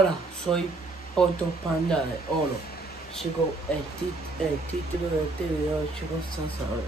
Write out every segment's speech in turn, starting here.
Hola, soy Otto Panda de Oro. Chicos, el, tit- el título de este video, chicos, son sabores.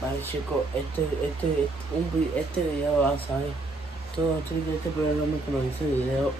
Vale, chicos, este, este, un, este video va a saber todo triste de este programa que nos hice el video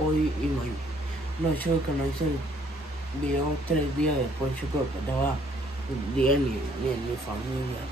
hoy y mañana. No, chicos, que nos hice el video tres días después, chicos, que estaba el día ni, ni en mi familia.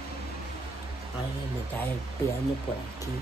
Alguien me está espiando por aquí.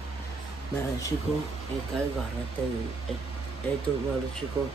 Nada, chicos, el que agarraste esto, vale, chicos.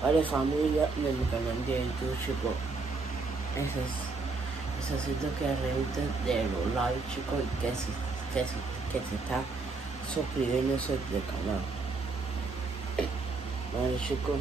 Vale, familia de mi canal de YouTube, chicos. Esas, necesito que revisen de los likes, chicos, y que se, que se, que se está suscribiéndose del canal. Vale, chicos.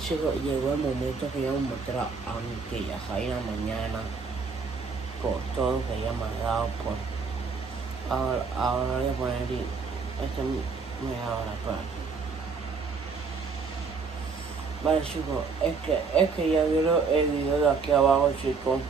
Chicos, llegó el momento que yo voy a mostrar a mi tía Jaina mañana por todo que ella me ha dado por ahora, ahora voy a poner este media hora para Vale chicos, es que es que ya vieron el video de aquí abajo chicos.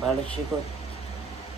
Vale chicos,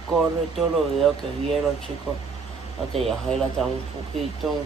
corre todos los videos que vieron chicos. La tía Jaina está un poquito.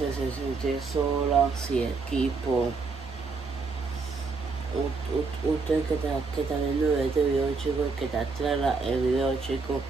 Se, se siente sola, sin equipo. U- u- Usted que está, que está viendo este video, chicos, que está atrás el video, chicos,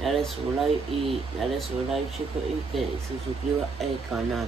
dale su like y dale su like, chicos, y que se suscriba al canal.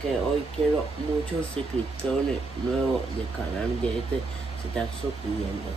Que hoy quiero muchos suscriptores nuevos del canal de este se están suscribiendo.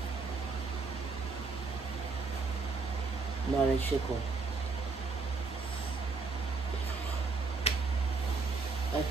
Vale, chicos. Hay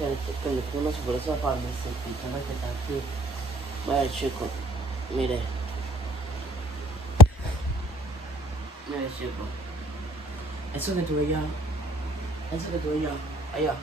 pongo sobre esa mis suscriptores que están aquí. Vale, chicos, mire. Mire, chicos. Eso que tuve ya. Eso que tuve ya. Allá.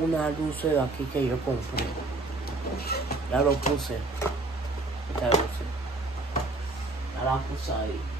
Una luz de aquí que yo compré. Ya lo puse. Lo puse. Ya la puse ahí.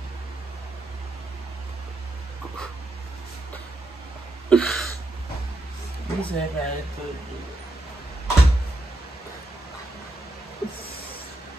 Dice esto.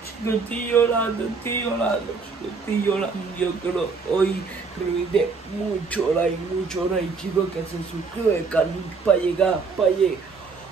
Chico, estoy llorando, estoy llorando, chico, estoy llorando. Yo quiero hoy revite mucho like, mucho like, chicos, que se suscribe al canal para llegar, para llegar.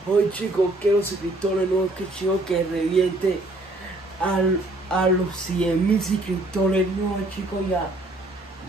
Hoy, chicos, quiero suscriptores nuevos, que chicos, que reviente al, a los 100 mil suscriptores nuevos, chicos, ya.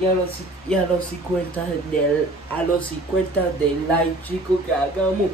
Y a los, y los 50 del, a los 50 de like, chicos, que hagamos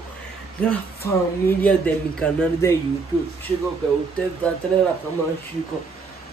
la familia de mi canal de YouTube, chicos, que usted va a traer la cámara, chicos.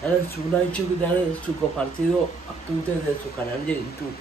Dale su like, chicos, dale su compartido a ustedes de su canal de YouTube.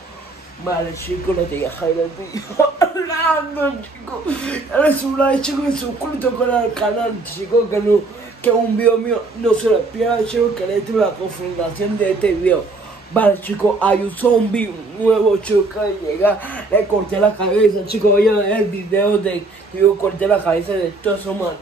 Vale, chicos, no te Jaime, estoy hablando, chicos. Dale su like, chicos, y suscríbete con el canal, chicos, que no, que un video mío no se lo pierda, chicos, que le la confirmación de este video. Vale, chicos, hay un zombie nuevo, chicos, que llega, le corté la cabeza, chicos, vayan a ver el video de que yo corté la cabeza de todos esos man,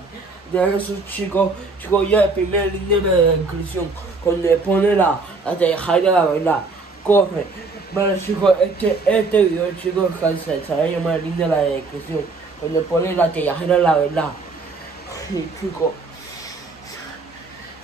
de esos chicos, chicos, ya el primer línea de la descripción, donde pone la, la de la verdad, corre. Vale, chicos, este, este video, chicos, se, va a llamar link de la descripción, donde pone la de Jaira la verdad. Ay, chicos,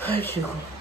ay, chicos.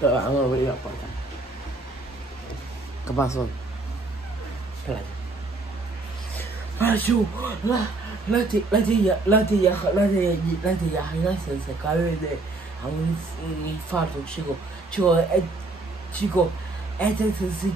Pero vamos a abrir la puerta. ¿Qué pasó? Espérate. Yo, la, la tía, la tía, la tía, la tía, la tía, la se, se cae de a un, un infarto, chico. Chico, eh, chico, este es así.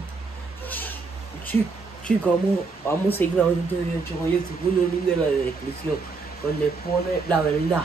Chico, chico, vamos, vamos a seguir este video, chico. Y el segundo link de la descripción, donde pone la verdad.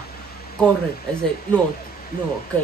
Corre, ese, no, no, ok.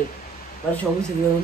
Este video,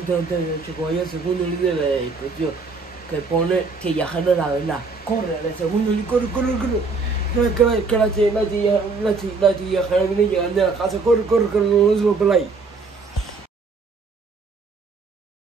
chico. Y el segundo link de la descripción, que pone gana la verdad. Corre, el segundo link, corre, corre, corre. Que la, Jara viene llegando a la casa, corre, corre, corre, no se lo peláis.